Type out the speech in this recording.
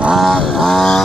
Ah, ah.